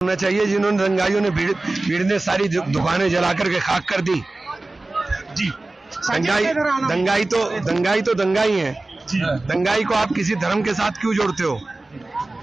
होना चाहिए जिन्होंने दंगाइयों ने भीड़ भीड़ ने सारी दुकानें जला करके खाक कर दी। जी। दंगाई दंगाई तो दंगाई तो दंगाई है। दंगाई को आप किसी धर्म के साथ क्यों जोड़ते हो?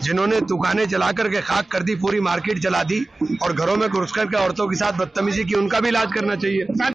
जिन्होंने दुकानें जला करके खाक कर दी पूरी मार्केट जला दी और घरों में घुस करके औरतों के साथ बदतमीजी की उनका भी इलाज करना चाहिए।